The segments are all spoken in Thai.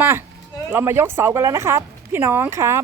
มาเรามายกเสากันแล้วนะครับ พี่น้องครับ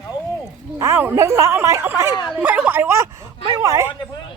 อ้าวหนึ่งแล้วเอาไหมเอาไหมไม่ไหววะไม่ไหว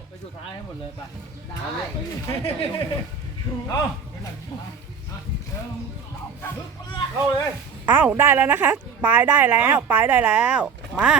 ไปสุดท้ายให้หมดเลยไปเข้าเลยอ้าวได้แล้วนะคะปลายได้แล้วปลายได้แล้วมา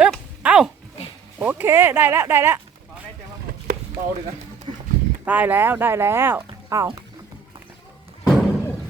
อึ๊บเอ้าโอเคได้แล้วได้แล้วเบาดินะได้แล้วได้แล้วอ้าว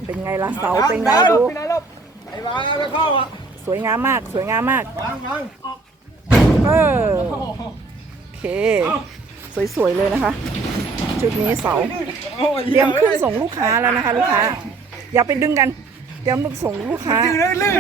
เป็นไงล่ะเสาเป็นไงดูพี่นายลบไอ้วางไม่เข้าอะสวยงามมากสวยงามมากวางวางเออโอเค สวยๆเลยนะคะชุดนี้เสาเตรียมขึ้นส่งลูกค้าแล้วนะคะ ลูกค้า อย่าไปดึงกันเตรียมลูกส่งลูกค้าลื่นลื่น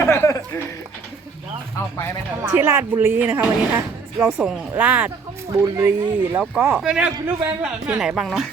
เอาไปไหมครับที่ลาดบุรีนะคะ วันนี้ค่ะเราส่งลาดบุรีแล้วก็ก็เนี่ยคุณลูกแบงหลังที่ไหนบ้างเนาะ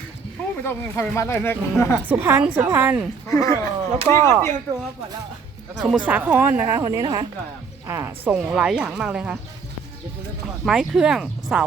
ไม่ต้องทำเป็นมัดเลยนะอืมสุพรรณสุพรรณแล้วก็เตรียมตัวก่อนแล้วสมุทรสาครนะคะคนนี้นะคะ อ่าส่งหลายอย่างมากเลยค่ะ ไม้เครื่องเสา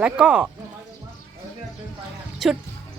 และก็ ชุด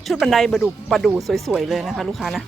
ชุดบันไดประดูประดูสวยๆเลยนะคะ ลูกค้านะ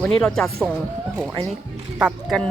วันนี้เราจัดส่ง โอ้โหอันนี้ตัดกัน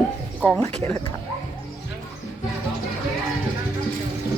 กองละเกะละค่ะ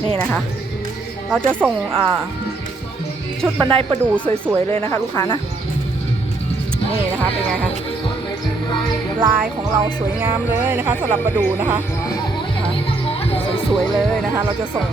นี่นะคะ เราจะส่งอ่า ชุดบันไดประดูสวยๆเลยนะคะ ลูกค้านะ นี่นะคะเป็นไงคะลายของเราสวยงามเลยนะคะสำหรับประดูนะคะนะคะสวยๆเลยนะคะ เราจะส่ง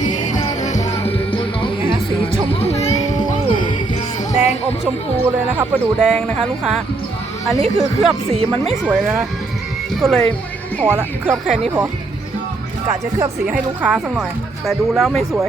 นี่นะคะสีชมพู แดงอมชมพูเลยนะคะ ประดูแดงนะคะ ลูกค้า อันนี้คือเคลือบสีมันไม่สวยนะคะก็เลยพอละเคลือบแค่นี้พอกะจะเคลือบสีให้ลูกค้าสักหน่อย แต่ดูแล้วไม่สวย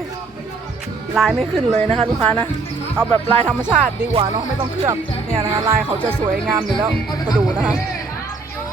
ลายไม่ขึ้นเลยนะคะลูกค้านะ เอาแบบลายธรรมชาติดีกว่าเนาะไม่ต้องเคลือบเนี่ยนะคะลายเขาจะสวยงามอยู่แล้วกระดูนะคะ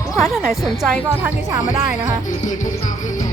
ลูกค้าท่านไหนสนใจก็ทักทิชามาได้นะคะ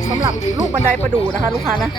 สำหรับลูกบันไดประดูนะคะ ลูกค้านะ